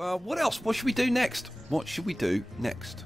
Uh, what else? What should we do next? What should we do next?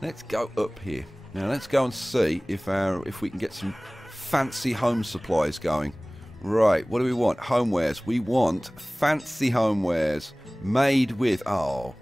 Let's go up here. Now let's go and see if our if we can get some fancy home supplies going. Right, what do we want? Homewares. We want fancy homewares made with oh.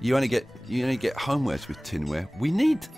You only get you only get homewares with tinware. We need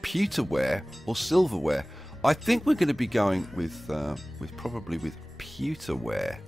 pewterware or silverware. I think we're going to be going with uh, with probably with pewterware.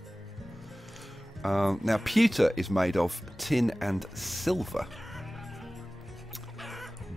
Um, now pewter is made of tin and silver.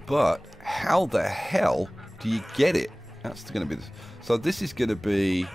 But how the hell do you get it? That's going to be this. So this is going to be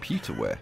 pewterware.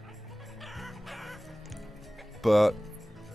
But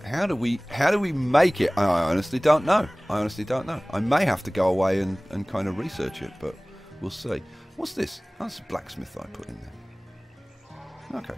how do we how do we make it? I honestly don't know. I honestly don't know. I may have to go away and, and kind of research it, but we'll see. What's this? That's a blacksmith I put in there. Okay.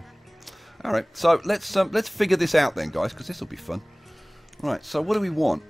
All right. So let's um, let's figure this out then, guys, because this will be fun. Right. So what do we want?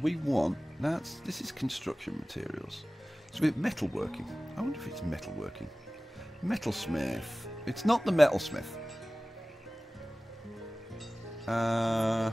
We want that's this is construction materials. So we have metalworking. I wonder if it's metalworking. Metalsmith. It's not the metalsmith. Uh,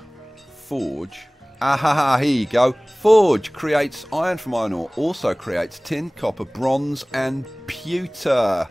forge. Ah ha ha, here you go. Forge creates iron from iron ore, also creates tin, copper, bronze, and pewter.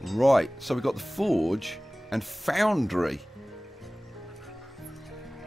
Right, so we've got the forge and foundry.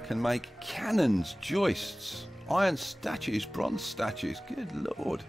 Can make cannons, joists, iron statues, bronze statues. Good lord.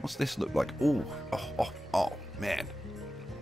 What's this look like? Ooh, oh, oh, oh, man.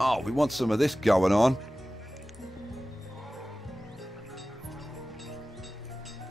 Oh, we want some of this going on.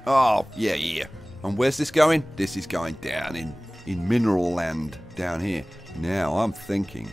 Oh, yeah, yeah. And where's this going? This is going down in, in mineral land down here. Now, I'm thinking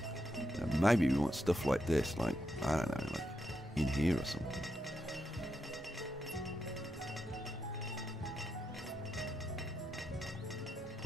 maybe we want stuff like this, like, I don't know, like in here or something.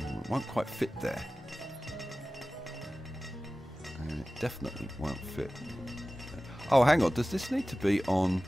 Oh, it won't quite fit there. And it definitely won't fit. Oh, hang on. Does this need to be on...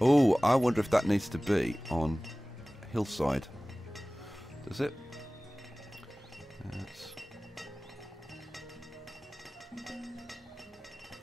Oh, I wonder if that needs to be on hillside. Does it? That's...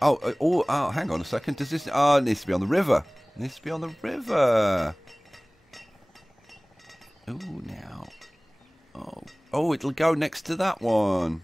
Oh, uh, oh, oh, hang on a second. Does this... Oh, it needs to be on the river. It needs to be on the river. Oh, now. Oh, oh, it'll go next to that one.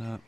Uh,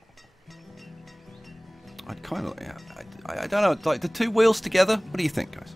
I'd kind of, yeah, I, I, don't know, like the two wheels together. What do you think, guys?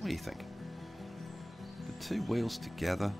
What do you think? The two wheels together.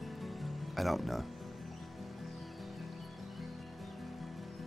I don't know.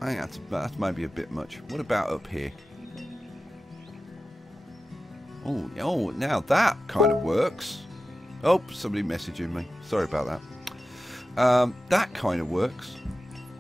I think that's that's maybe a bit much. What about up here? Oh, oh, now that kind of works. Oh, somebody messaging me. Sorry about that. Um, that kind of works.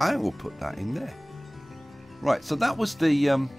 I will put that in there. Right, so that was the um,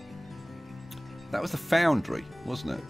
that was the foundry, wasn't it?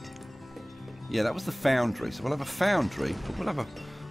Yeah, that was the foundry. So we'll have a foundry, but we'll have a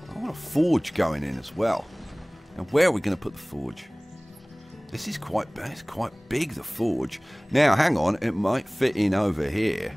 I want a forge going in as well. And where are we going to put the forge? This is quite it's quite big, the forge. Now, hang on, it might fit in over here.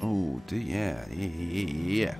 Oh, yeah, yeah.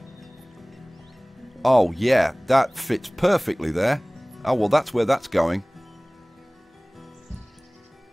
Oh, yeah, that fits perfectly there. Oh, well, that's where that's going.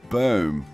Boom.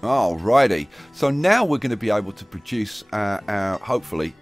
Alrighty. So now we're going to be able to produce our, our hopefully,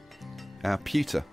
our pewter.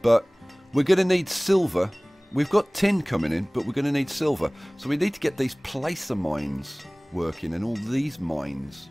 But we're going to need silver. We've got tin coming in, but we're going to need silver. So we need to get these placer mines working and all these mines.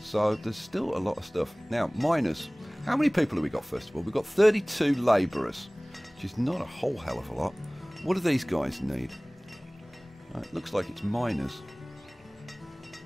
So there's still a lot of stuff. Now, miners. How many people have we got, first of all? We've got 32 labourers, which is not a whole hell of a lot. What do these guys need? It looks like it's miners.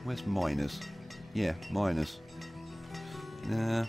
Where's miners? Yeah, miners. Uh,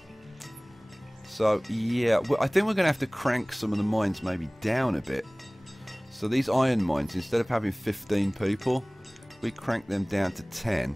so, yeah, I think we're going to have to crank some of the mines maybe down a bit. So these iron mines, instead of having 15 people, we crank them down to 10.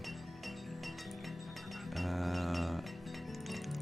Uh,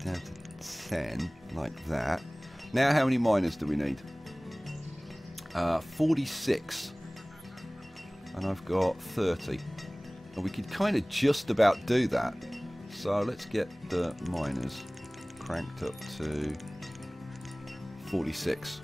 down to 10, like that. Now how many miners do we need? Uh, 46. And I've got 30. And we could kind of just about do that. So let's get the miners cranked up to 46.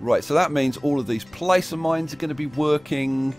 Right, so that means all of these placer mines are going to be working.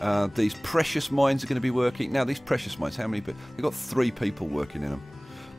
Uh, these precious mines are going to be working. Now, these precious mines, how many people? They've got three people working in them.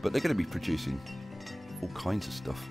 But they're going to be producing all kinds of stuff,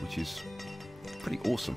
which is pretty awesome.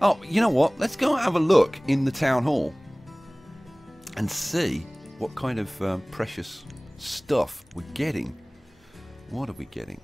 Oh, you know what? Let's go have a look in the town hall and see what kind of um, precious stuff we're getting. What are we getting?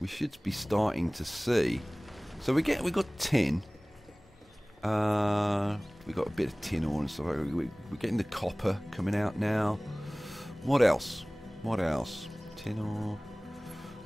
We should be starting to see. So we get we got tin. Uh, we got a bit of tin ore and stuff. We're getting the copper coming out now. What else? What else? Tin ore.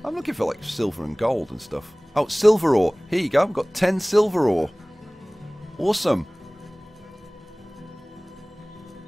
I'm looking for like silver and gold and stuff. Oh, silver ore. Here you go. We've got 10 silver ore. Awesome.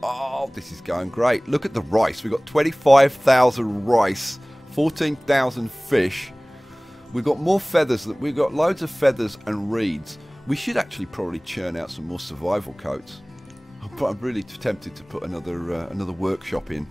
Oh, this is going great. Look at the rice. We've got 25,000 rice, 14,000 fish. We've got more feathers. We've got loads of feathers and reeds. We should actually probably churn out some more survival coats. But I'm really tempted to put another uh, another workshop in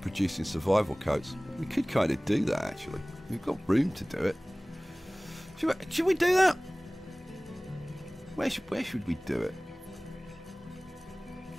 producing survival coats. We could kind of do that actually. We've got room to do it. Should we, should we do that? Where should where should we do it?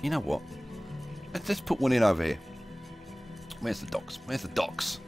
You know what? Let's, let's put one in over here. Where's the docks? Where's the docks?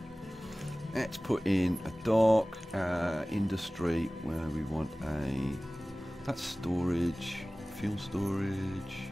Let's put in a dock, uh, industry, where we want a... That's storage, fuel storage.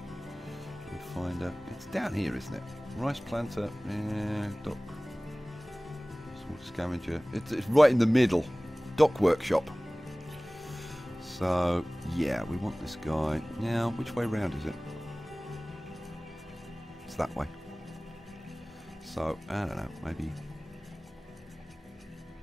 Out. It's down here, isn't it? Rice planter, yeah, dock. Scavenger. It's, it's right in the middle. Dock workshop. So, yeah, we want this guy. Now, which way round is it? It's that way. So, I don't know, maybe...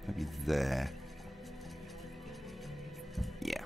Maybe there. Yeah.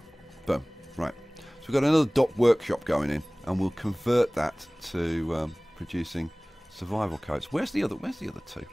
Boom. Right. So we've got another dock workshop going in, and we'll convert that to um, producing survival coats. Where's the other? Where's the other two?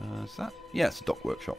Uh, is that? Yeah, it's a dock workshop.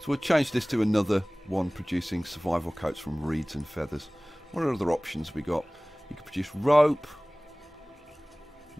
So we'll change this to another one producing survival coats from reeds and feathers. What are other options we got? You can produce rope.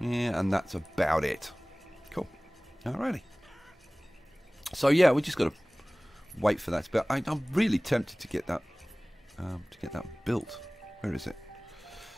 Yeah, and that's about it. Cool. Alrighty. So yeah, we just got to wait for that. But I, am really tempted to get that um, to get that built. Where is it?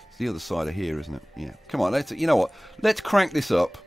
It's the other side of here, isn't it? Yeah. Come on, let's. You know what? Let's crank this up.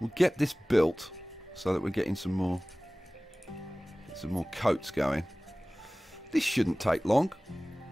We'll get this built so that we're getting some more some more coats going. This shouldn't take long.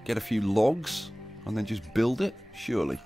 Get a few logs and then just build it, surely.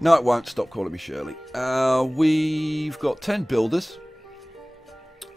No, it won't. Stop calling me Shirley. Uh, we've got 10 builders.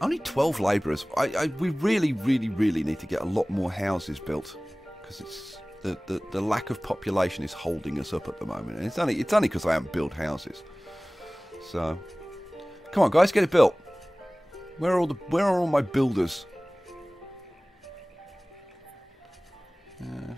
Only 12 labourers. I, I, we really, really, really need to get a lot more houses built. Because it's the, the, the lack of population is holding us up at the moment. And it's only it's only because I haven't built houses. So, come on, guys, get it built. Where are all the Where are all my builders? Uh,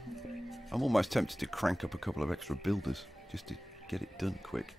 I'm almost tempted to crank up a couple of extra builders just to get it done quick.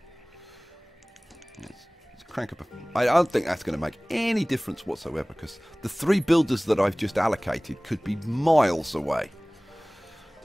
Let's, crank up. A, I don't think that's going to make any difference whatsoever because the three builders that I've just allocated could be miles away.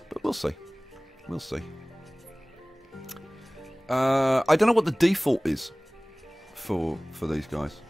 But we'll see. We'll see. Uh, I don't know what the default is for for these guys.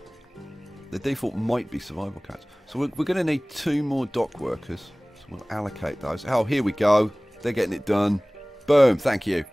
The default might be survival cats. So we're, we're going to need two more dock workers. So we'll allocate those. Oh, here we go. They're getting it done. Boom, thank you.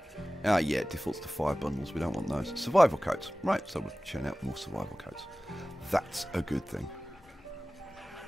Ah, yeah, it defaults to fire bundles. We don't want those. Survival coats. Right, so we'll churn out more survival coats. That's a good thing.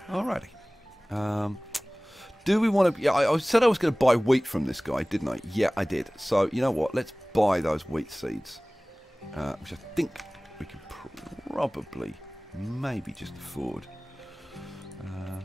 Alrighty. Um, do we want to... Yeah, I, I said I was going to buy wheat from this guy, didn't I? Yeah, I did. So, you know what? Let's buy those wheat seeds. Uh, which I think we can probably maybe just afford. Uh,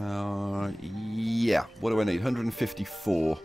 uh, yeah, what do I need? 154.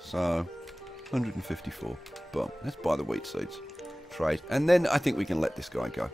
So, 154. Boom. Let's buy the wheat seeds. Trade. And then I think we can let this guy go.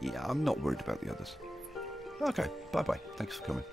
Yeah, I'm not worried about the others. Okay, bye-bye. Thanks for coming.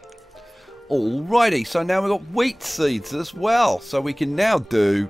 Alrighty, so now we've got wheat seeds as well. So we can now do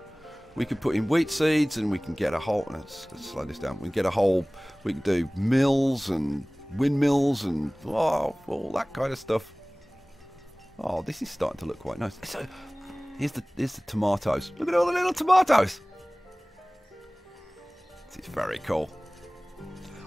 we can put in wheat seeds and we can get a whole let's, let's slow this down we can get a whole we can do mills and windmills and oh, all that kind of stuff oh this is starting to look quite nice so Here's the here's the tomatoes. Look at all the little tomatoes. This is very cool.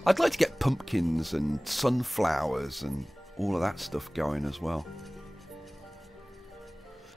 I'd like to get pumpkins and sunflowers and all of that stuff going as well.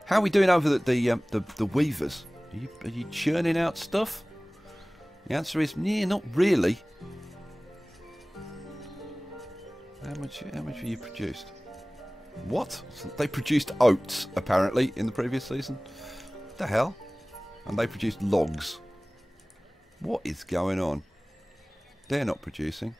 How are we doing over the the um, the, the, weavers? Are you, are you churning out stuff? The answer is, yeah, not really. How much how much have you produced? What? They produced oats apparently in the previous season. What the hell? And they produced logs. What is going on? They're not producing.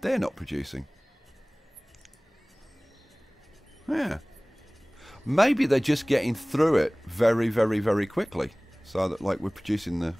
They're not producing. Yeah. Maybe they're just getting through it very, very, very quickly. So that like we're producing the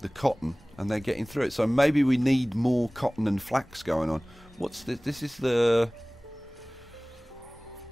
the cotton and they're getting through it. So maybe we need more cotton and flax going on. What's this? This is the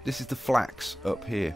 this is the flax up here.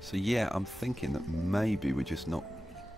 So yeah, I'm thinking that maybe we're just not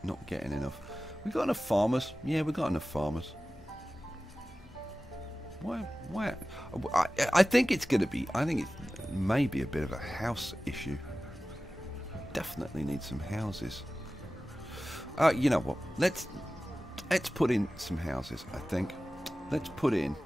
not getting enough. We got enough farmers. Yeah, we got enough farmers. Why? Why? I, I think it's going to be. I think it's maybe a bit of a house issue. Definitely need some houses. Uh, you know what? Let's let's put in some houses. I think. Let's put in.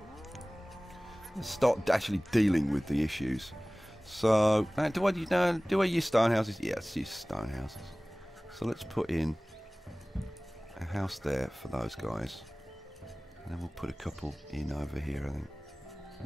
Let's start actually dealing with the issues. So, do I you know, do I use stone houses? Yes, use stone houses. So let's put in a house there for those guys. And then we'll put a couple in over here, I think.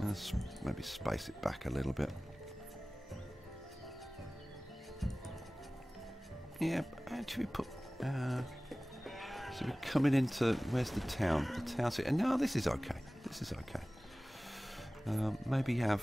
Let's maybe space it back a little bit. Yeah, actually put... Uh, so we're coming into... Where's the town? The town's here. No, this is okay. This is okay. Um, maybe have...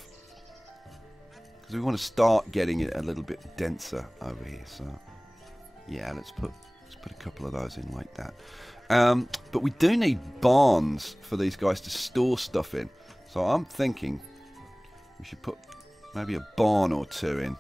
Because we want to start getting it a little bit denser over here. So, yeah, let's put let's put a couple of those in like that. Um, but we do need barns for these guys to store stuff in. So I'm thinking we should put maybe a barn or two in.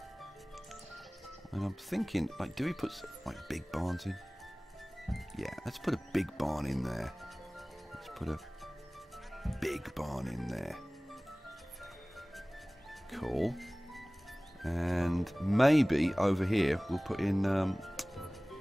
And I'm thinking, like, do we put like big barns in? Yeah, let's put a big barn in there. Let's put a big barn in there. Cool. And maybe over here we'll put in, um,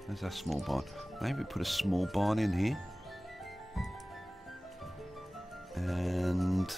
there's our small barn. Maybe put a small barn in here. And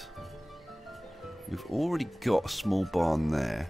we've already got a small barn there.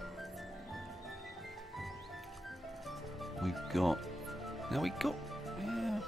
We've got, now we've got, yeah,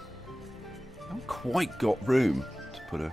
haven't quite got room to put a,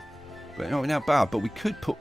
but no, now bad, but we could put,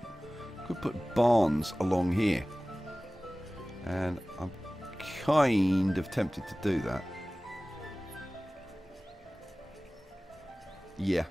could put barns along here. And I'm kind of tempted to do that. Yeah.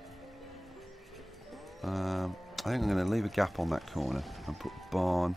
Um, I think I'm going to leave a gap on that corner and put barn,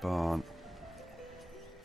barn,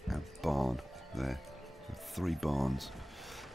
and barn there. Three barns.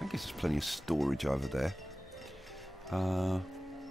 I guess there's plenty of storage over there. Uh,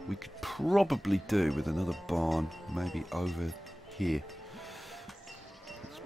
we could probably do with another barn, maybe over here.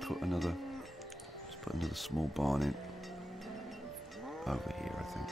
Put another, let's put another small barn in over here, I think.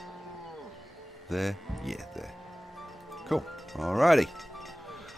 There? Yeah, there. Cool. Alrighty.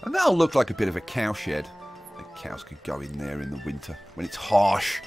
And that'll look like a bit of a cowshed. The cows could go in there in the winter when it's harsh.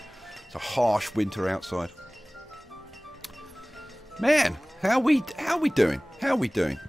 It's a harsh winter outside. Man, how we how we doing? How are we doing?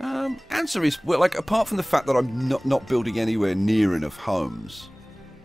Um, answer is well, like apart from the fact that I'm not not building anywhere near enough homes,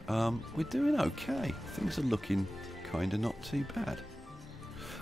um, we're doing okay. Things are looking kind of not too bad.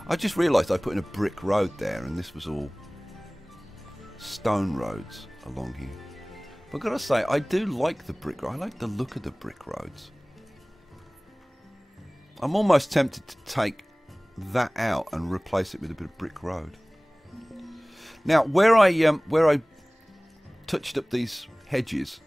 I just realised I put in a brick road there and this was all stone roads along here. But I've got to say, I do like the brick road. I like the look of the brick roads. I'm almost tempted to take that out and replace it with a bit of brick road. Now, where I um, where I touched up these hedges,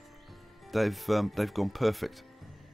they've um, they've gone perfect.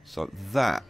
So that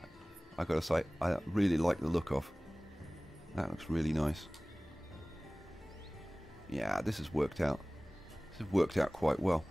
I got to say, I really like the look of. That looks really nice. Yeah, this has worked out. This has worked out quite well.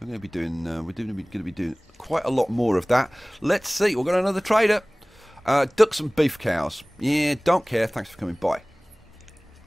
We're going to be doing. Uh, we're going to be doing quite a lot more of that. Let's see. We've got another trader. Uh, ducks and beef cows. Yeah, don't care. Thanks for coming by.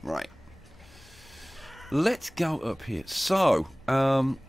Right. Let's go up here. So, um,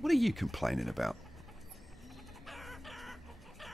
what are you complaining about?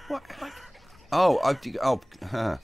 What? Oh, I, oh, huh.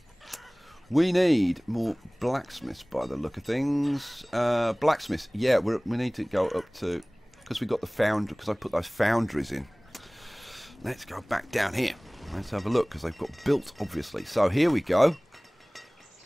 We need more blacksmiths by the look of things. Uh, blacksmiths, yeah, we need to go up to, because we got the foundry, because I put those foundries in. Let's go back down here. Let's have a look, because they've got built, obviously. So here we go.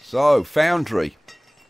So, foundry.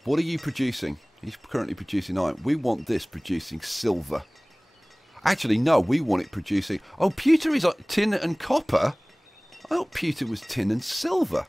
What are you producing? He's currently producing iron. We want this producing silver. Actually, no, we want it producing... Oh, pewter is like tin and copper? I thought pewter was tin and silver.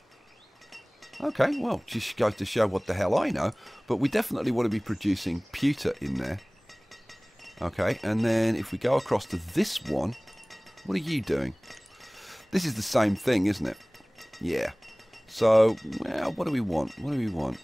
Okay, well, just goes to show what the hell I know. But we definitely want to be producing pewter in there. Okay, and then if we go across to this one, what are you doing? This is the same thing, isn't it? Yeah. So, well, what do we want? What do we want?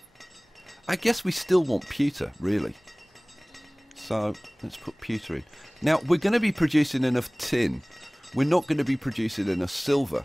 I guess we still want pewter, really. So, let's put pewter in. Now, we're going to be producing enough tin. We're not going to be producing enough silver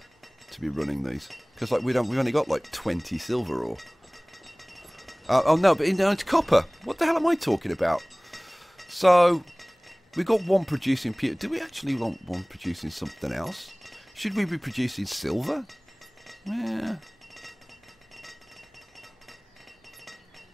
to be running these. Because like we don't, we've only got like 20 silver ore. Uh, oh no, but in, it's copper. What the hell am I talking about? So, we got one producing. Do we actually want one producing something else? Should we be producing silver? Yeah.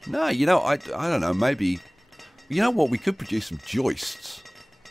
No, you know, I, I don't know, maybe... You know what, we could produce some joists.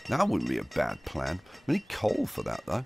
That wouldn't be a bad plan. We need coal for that, though.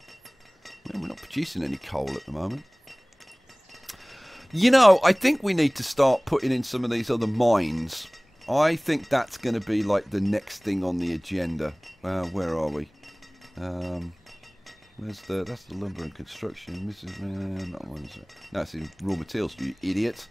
We're not producing any coal at the moment. You know, I think we need to start putting in some of these other mines. I think that's going to be like the next thing on the agenda. Uh, where are we? Um, where's the? That's the lumber and construction. Mrs. Man, that one's. That's in raw materials. You idiot.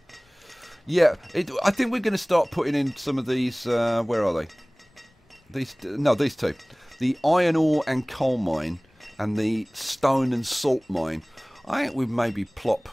Yeah, it, I think we're going to start putting in some of these. Uh, where are they? These no, these two. The iron ore and coal mine, and the stone and salt mine. I think we maybe plop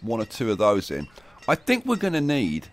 one or two of those in. I think we're going to need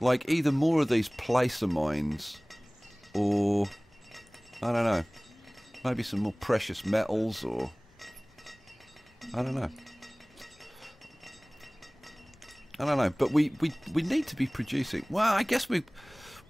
like either more of these placer mines or I don't know maybe some more precious metals or I don't know I don't know but we, we, we need to be producing well I guess we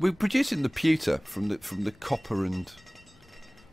we're producing the pewter from the from the copper and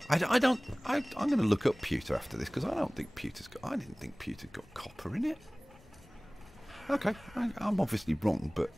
I, I don't I, I'm going to look up pewter after this because I don't think pewter's got I didn't think pewter got copper in it Okay, I, am obviously wrong, but...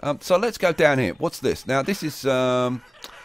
Um, so let's go down here. What's this? Now, this is... Um,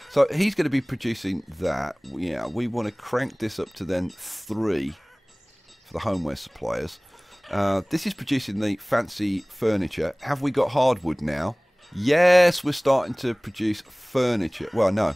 so he's going to be producing that. Yeah, we want to crank this up to then 3 for the homeware suppliers. Uh, this is producing the fancy furniture. Have we got hardwood now? Yes, we're starting to produce furniture. Well, no.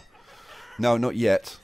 No, not yet.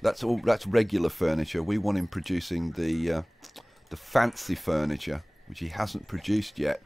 That's all. That's regular furniture. We want him producing the uh, the fancy furniture which he hasn't produced yet.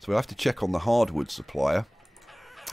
So we'll have to check on the hardwood supplier.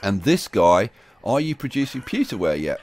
And this guy, are you producing pewterware yet?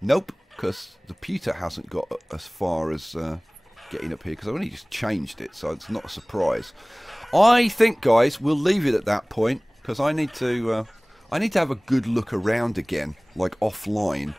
Nope, because the pewter hasn't got as far as uh, getting up here, because I only just changed it, so it's not a surprise. I think, guys, we'll leave it at that point, because I need to... Uh, I need to have a good look around again, like offline,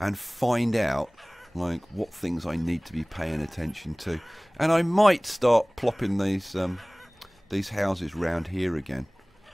and find out like what things I need to be paying attention to. And I might start plopping these um, these houses round here again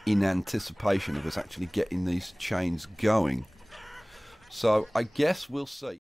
in anticipation of us actually getting these chains going. So I guess we'll see.